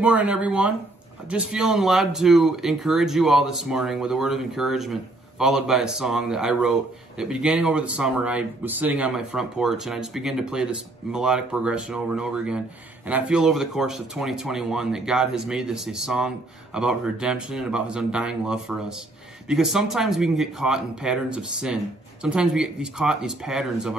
good morning, everyone. I'm just feeling led to encourage you all this morning with a word of encouragement, followed by a song that I wrote. That beginning over the summer, I was sitting on my front porch and I just began to play this melodic progression over and over again. And I feel over the course of 2021 that God has made this a song about redemption and about His undying love for us. Because sometimes we can get caught in patterns of sin. Sometimes we get caught in these patterns of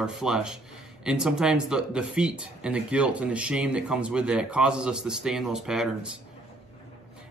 our flesh. And sometimes the defeat and the guilt and the shame that comes with that causes us to stay in those patterns.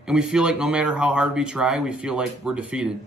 And we feel like no matter how hard we try, we feel like we're defeated.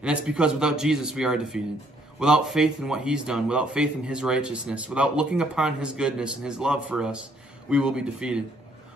And that's because without Jesus, we are defeated. Without faith in what He's done, without faith in His righteousness, without looking upon His goodness and His love for us, we will be defeated.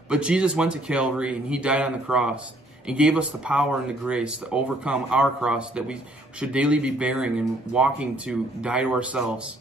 But Jesus went to Calvary and He died on the cross and gave us the power and the grace to overcome our cross that we should daily be bearing and walking to die to ourselves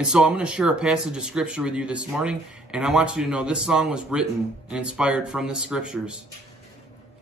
and so I'm going to share a passage of scripture with you this morning, and I want you to know this song was written and inspired from the scriptures.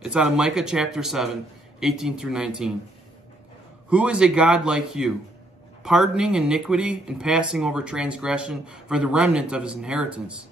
It's out of Micah chapter 7, 18 through 19. Who is a God like you, pardoning iniquity and passing over transgression for the remnant of his inheritance?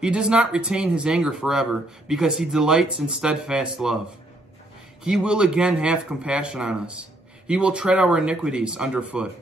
He does not retain his anger forever, because he delights in steadfast love. He will again have compassion on us. He will tread our iniquities underfoot.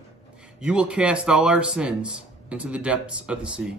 You will cast all our sins into the depths of the sea.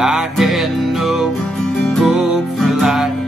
I had no hope for life.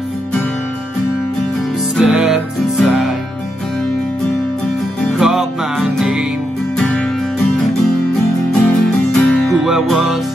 You stepped inside, you called my name. Who I was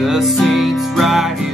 the saints right here.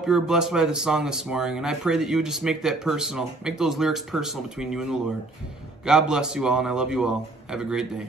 Hope you were blessed by the song this morning. And I pray that you would just make that personal, make those lyrics personal between you and the Lord. God bless you all, and I love you all. Have a great day.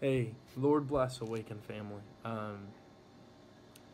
Hey, Lord bless Awaken family. Um,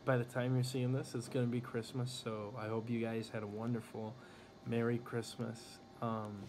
by the time you're seeing this, it's going to be Christmas, so I hope you guys had a wonderful, Merry Christmas. Um,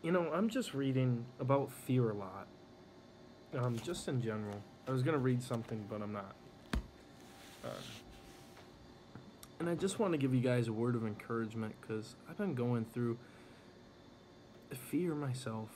you know, I'm just reading about fear a lot, um, just in general. I was going to read something, but I'm not. Um, and I just want to give you guys a word of encouragement because I've been going through fear myself,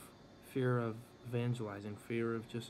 fear of evangelizing, fear of just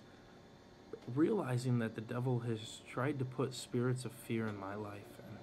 realizing that the devil has tried to put spirits of fear in my life. And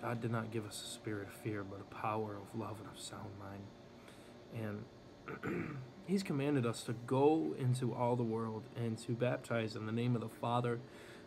God did not give us a spirit of fear, but a power of love and of sound mind. And He's commanded us to go into all the world and to baptize in the name of the Father,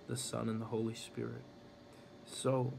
the Son, and the Holy Spirit. So,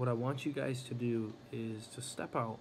what I want you guys to do is to step out,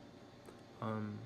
um,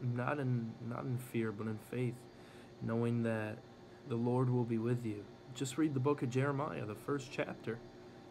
not in not in fear, but in faith, knowing that the Lord will be with you. Just read the book of Jeremiah, the first chapter.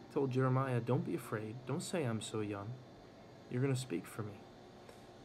I told Jeremiah, "Don't be afraid. Don't say I'm so young. You're going to speak for me."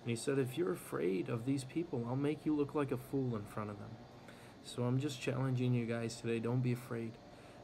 And he said, If you're afraid of these people, I'll make you look like a fool in front of them. So I'm just challenging you guys today. Don't be afraid.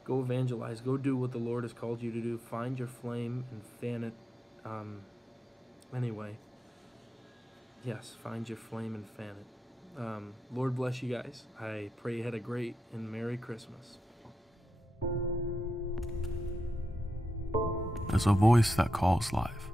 Go evangelize. Go do what the Lord has called you to do. Find your flame and fan it. Um, anyway, yes, find your flame and fan it. Um, Lord bless you guys. I pray you had a great and Merry Christmas. There's a voice that calls life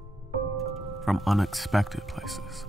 from unexpected places.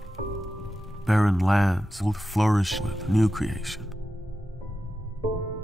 Barren lands will flourish with new creation.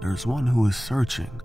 There's one who is searching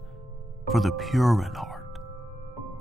for the pure in heart,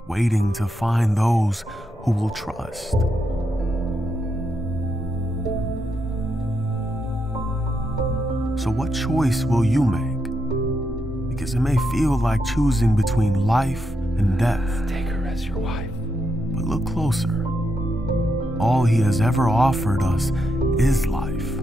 waiting to find those who will trust. So, what choice will you make? Because it may feel like choosing between life and death. Take her as your wife. But look closer all he has ever offered us is life.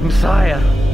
Messiah.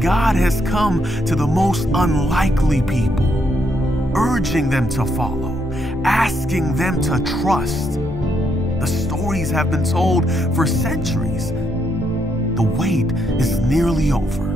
God has come to the most unlikely people, urging them to follow, asking them to trust. The stories have been told for centuries. The wait is nearly over.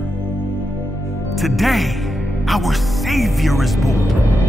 Today, our Savior is born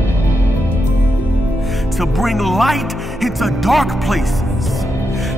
to bring light into dark places,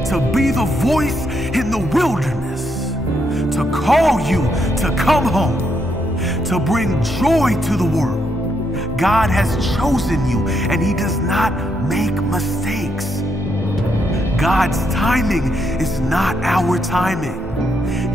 to be the voice in the wilderness, to call you to come home, to bring joy to the world. God has chosen you and He does not make mistakes. God's timing is not our timing.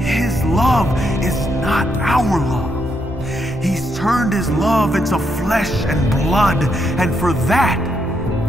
His love is not our love. He's turned His love into flesh and blood, and for that,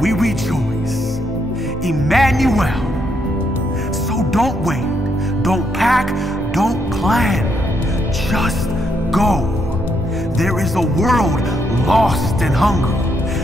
we rejoice. Emmanuel. So don't wait, don't pack, don't plan. Just go. There is a world lost and hungry.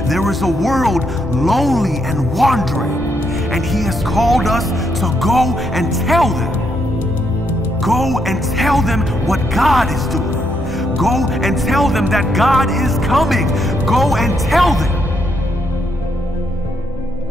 There is a world lonely and wandering. And He has called us to go and tell them. Go and tell them what God is doing. Go and tell them that God is coming. Go and tell them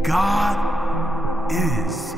God is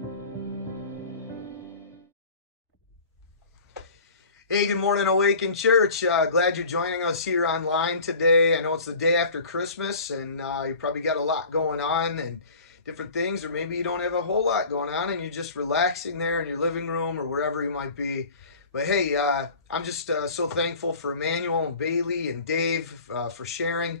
morning, Awaken Church. Uh, glad you're joining us here online today. I know it's the day after Christmas, and uh, you probably got a lot going on, and different things, or maybe you don't have a whole lot going on and you're just relaxing there in your living room or wherever you might be. But hey, uh, I'm just uh, so thankful for Emmanuel and Bailey and Dave uh, for sharing.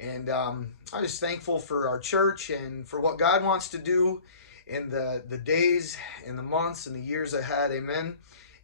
And um, I'm just thankful for our church and for what God wants to do in the, the days and the months and the years ahead. Amen.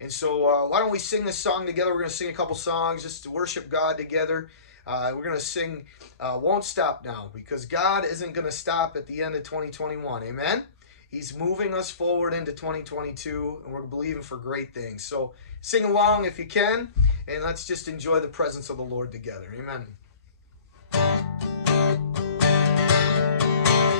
And so, uh, why don't we sing this song together? We're going to sing a couple songs just to worship God together. Uh, we're going to sing uh, Won't Stop Now because God isn't going to stop at the end of 2021. Amen? He's moving us forward into 2022 and we're believing for great things. So sing along if you can and let's just enjoy the presence of the Lord together. Amen.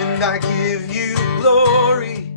And I give you glory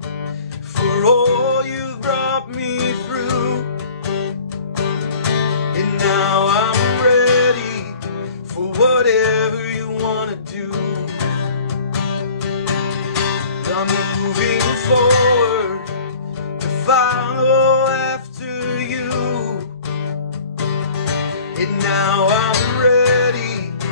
for all brought me through.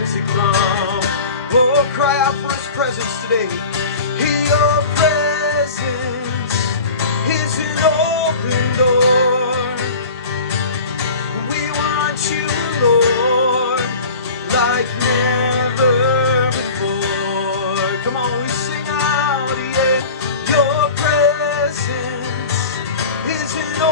Yet to come. Oh, cry out for his presence today. Your presence is an open door.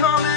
Coming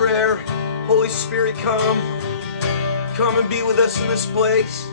prayer. Holy Spirit, come. Come and be with us in this place.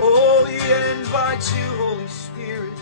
Oh, we invite you, Holy Spirit.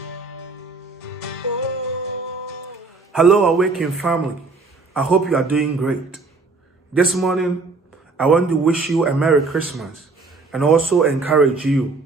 Oh. Hello, Awaken family. I hope you are doing great. This morning, I want to wish you a Merry Christmas and also encourage you.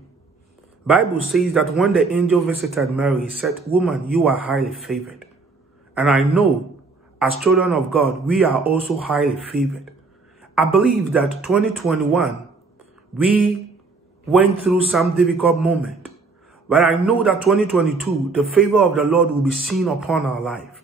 Bible says that when the angel visited Mary, he said, Woman, you are highly favored. And I know, as children of God, we are also highly favored. I believe that 2021, we went through some difficult moment. But I know that 2022, the favor of the Lord will be seen upon our life.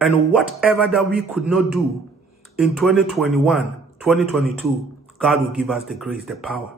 And whatever that we could not do in 2021, 2022, God will give us the grace, the power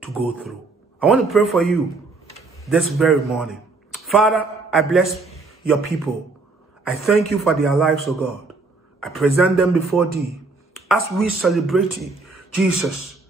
to go through. I want to pray for you this very morning. Father, I bless your people. I thank you for their lives, O God. I present them before thee. As we celebrate Jesus,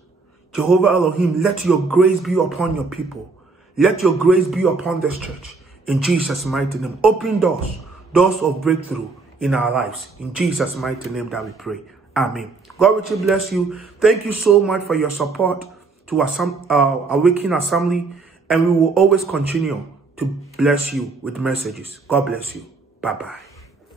Jehovah Elohim, let your grace be upon your people. Let your grace be upon this church. In Jesus' mighty name. Open doors, doors of breakthrough in our lives. In Jesus' mighty name that we pray. Amen. God richly bless you. Thank you so much for your support to Assam- uh, Awakening Assembly. And we will always continue to bless you with messages. God bless you. Bye bye.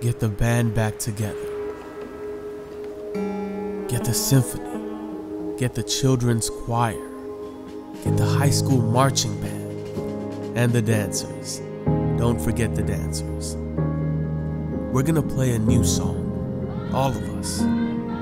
Get the band back together. Get the symphony. Get the children's choir. Get the high school marching band. And the dancers. Don't forget the dancers. We're gonna play a new song. All of us.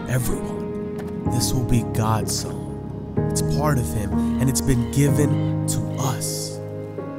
Everyone. this will be God's song. It's part of Him, and it's been given to us.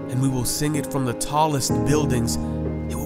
And we will sing it from the tallest buildings.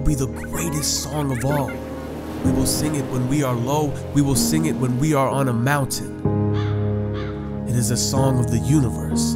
Be the greatest song of all. We will sing it when we are low, we will sing it when we are on a mountain. It is a song of the universe,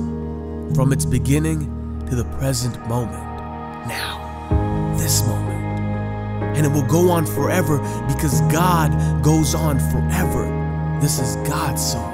from its beginning to the present moment. Now, this moment. And it will go on forever because God goes on forever. This is God's song.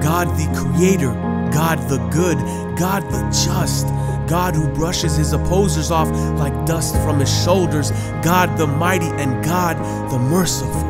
God the Creator, God the good, God the just, God who brushes his opposers off like dust from his shoulders, God the mighty, and God the merciful.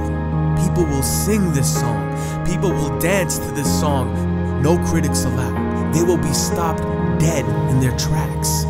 People will sing this song, people will dance to this song. No critics allowed. They will be stopped dead in their tracks.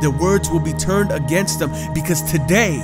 Their words will be turned against them because today,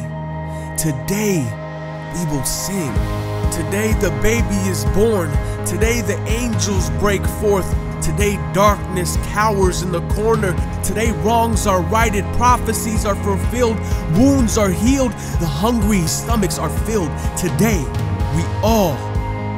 today, we will sing. Today, the baby is born. Today, the angels break forth. Today, darkness cowers in the corner. Today, wrongs are righted, prophecies are fulfilled, wounds are healed, the hungry stomachs are filled. Today, we all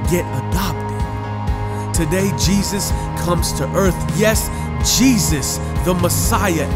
get adopted. Today, Jesus comes to earth. Yes, Jesus, the Messiah.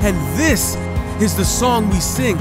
And this is the song we sing.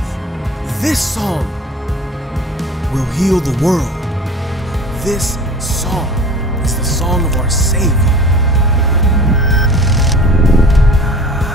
This song will heal the world. This song is the song of our Savior.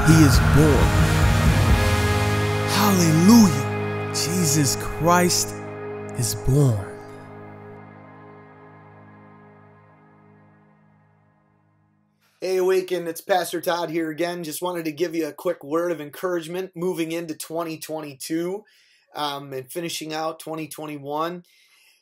He is born. Hallelujah. Jesus Christ is born. Hey, Awaken, it's Pastor Todd here again. Just wanted to give you a quick word of encouragement moving into 2022 um, and finishing out 2021.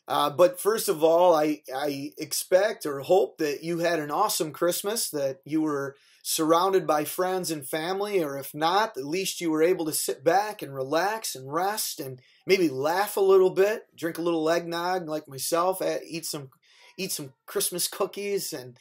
Uh, but first of all, I, I expect or hope that you had an awesome Christmas, that you were surrounded by friends and family, or if not, at least you were able to sit back and relax and rest and maybe laugh a little bit, drink a little eggnog like myself, eh, eat some eat some Christmas cookies and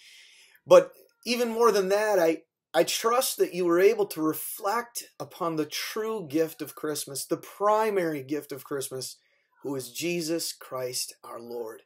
but even more than that, I I trust that you were able to reflect upon the true gift of Christmas, the primary gift of Christmas, who is Jesus Christ our Lord.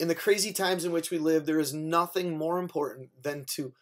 In the crazy times in which we live, there is nothing more important than to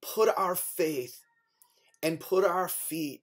put our faith and put our feet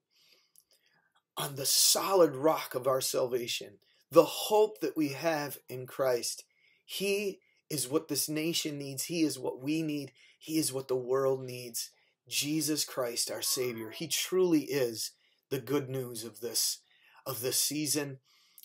on the solid rock of our salvation, the hope that we have in Christ. He is what this nation needs, He is what we need, He is what the world needs. Jesus Christ, our Savior. He truly is the good news of this, of this season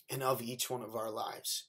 and of each one of our lives.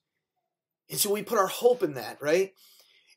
And so we put our hope in that, right?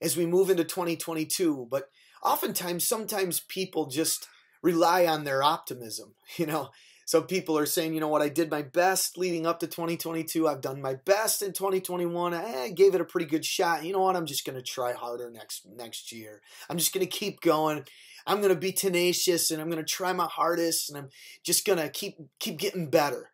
As we move into 2022. But oftentimes, sometimes people just rely on their optimism. You know, some people are saying, you know what, I did my best leading up to 2022. I've done my best in 2021. I eh, gave it a pretty good shot. You know what? I'm just going to try harder next next year. I'm just going to keep going. I'm going to be tenacious and I'm going to try my hardest and I'm just going to keep keep getting better.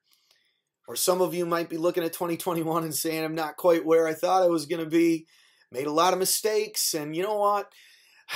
Or some of you might be looking at 2021 and saying, I'm not quite where I thought I was going to be. Made a lot of mistakes. And you know what?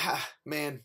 Man,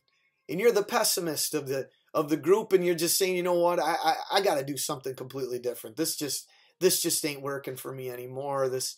and you're the pessimist of the of the group and you're just saying, you know what, I I, I got to do something completely different. This just this just ain't working for me anymore. This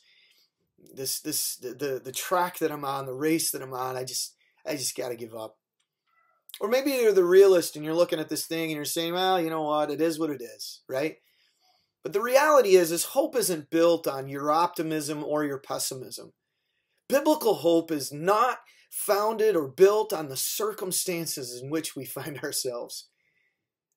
this this the the, the track that I'm on, the race that I'm on, I just I just got to give up. Or maybe you're the realist and you're looking at this thing and you're saying, well, you know what, it is what it is, right? But the reality is, is hope isn't built on your optimism or your pessimism. Biblical hope is not founded or built on the circumstances in which we find ourselves,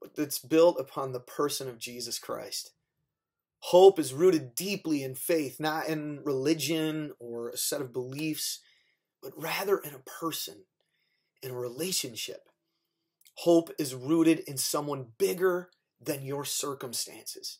but it's built upon the person of Jesus Christ. Hope is rooted deeply in faith, not in religion or a set of beliefs, but rather in a person, in a relationship. Hope is rooted in someone bigger than your circumstances.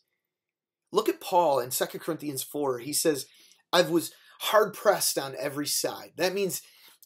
Look at Paul in 2 Corinthians 4. He says, I was hard pressed on every side. That means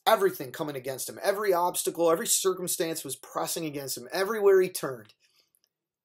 everything coming against him. Every obstacle, every circumstance was pressing against him. Everywhere he turned,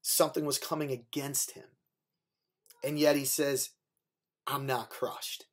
something was coming against him. And yet he says, I'm not crushed.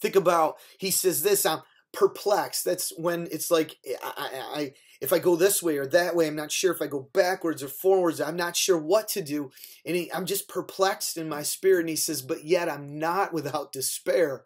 Think about, he says this, I'm perplexed. That's when it's like, I, I, I if I go this way or that way, I'm not sure if I go backwards or forwards. I'm not sure what to do. And he, I'm just perplexed in my spirit. And he says, But yet I'm not without despair.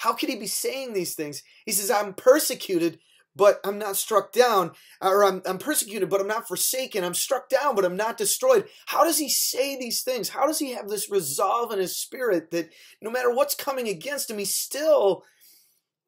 How could he be saying these things? He says, I'm persecuted, but I'm not struck down. Or I'm, I'm persecuted, but I'm not forsaken. I'm struck down, but I'm not destroyed. How does he say these things? How does he have this resolve in his spirit that no matter what's coming against him, he still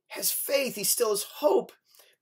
has faith, he still has hope?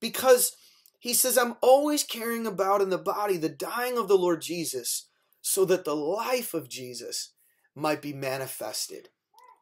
Because he says, I'm always carrying about in the body the dying of the Lord Jesus, so that the life of Jesus might be manifested.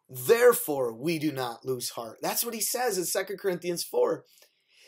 Therefore, we do not lose heart. That's what he says in 2 Corinthians 4.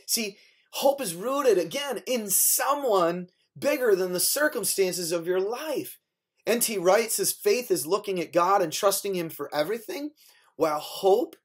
See, hope is rooted, again, in someone bigger than the circumstances of your life. N.T. writes his faith is looking at God and trusting Him for everything, while hope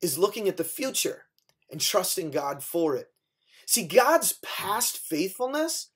is looking at the future and trusting God for it. See, God's past faithfulness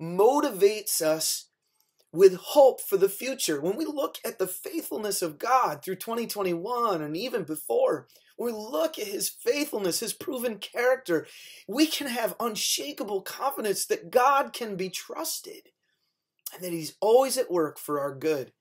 motivates us with hope for the future. When we look at the faithfulness of God through 2021 and even before, when we look at his faithfulness, his proven character, we can have unshakable confidence that God can be trusted and that he's always at work for our good.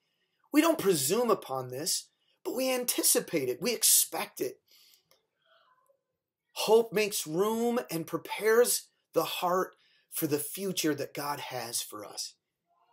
We don't presume upon this, but we anticipate it, we expect it. Hope makes room and prepares the heart for the future that God has for us.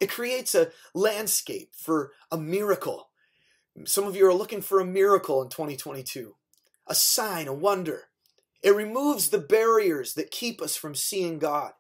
It creates a landscape for a miracle. Some of you are looking for a miracle in 2022, a sign, a wonder. It removes the barriers that keep us from seeing God.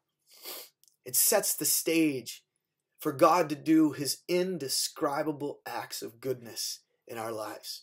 It sets the stage for God to do his indescribable acts of goodness in our lives.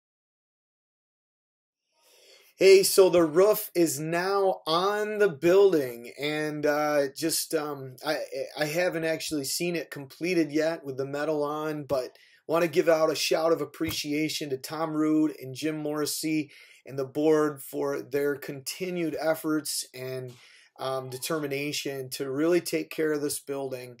Hey, so the roof is now on the building, and uh, just um, I I haven't actually seen it completed yet with the metal on, but want to give out a shout of appreciation to Tom Rood and Jim Morrissey and the board for their continued efforts and um, determination to really take care of this building,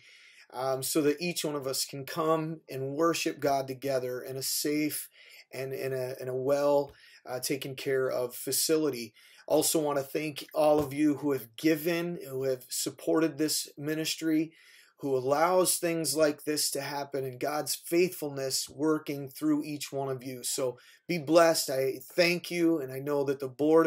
um, so that each one of us can come and worship God together in a safe and in a in a well uh, taken care of facility. Also, want to thank all of you who have given, who have supported this ministry, who allows things like this to happen, and God's faithfulness working through each one of you. So be blessed. I thank you, and I know that the board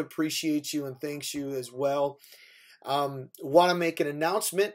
appreciates you and thanks you as well. Um, want to make an announcement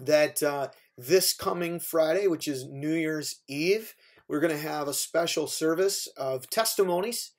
that uh, this coming Friday, which is New Year's Eve, we're going to have a special service of testimonies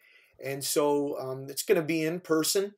and so um, it's going to be in person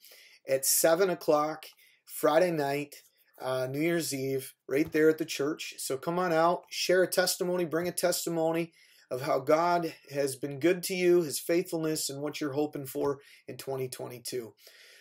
at 7 o'clock Friday night, uh, New Year's Eve, right there at the church. So come on out, share a testimony, bring a testimony of how God has been good to you, his faithfulness, and what you're hoping for in 2022.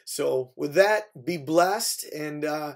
So, with that, be blessed, and uh,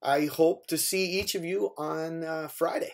I hope to see each of you on uh, Friday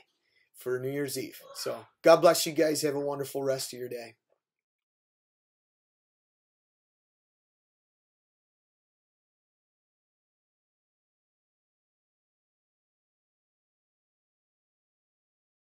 for New Year's Eve. So, God bless you guys. Have a wonderful rest of your day.